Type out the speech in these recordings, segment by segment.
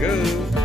go.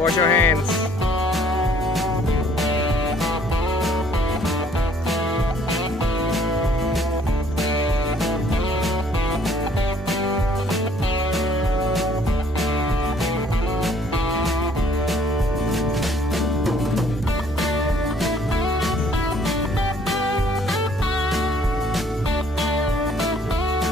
Wash your hands.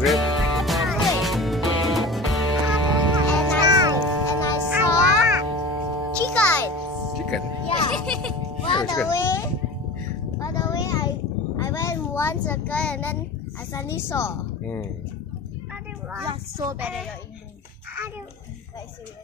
How's it? And I, and I saw chickens. Chicken. Yeah. by the way, by the way, I I went one circle and then I suddenly saw. Hmm. You are so bad at your English. Like serious.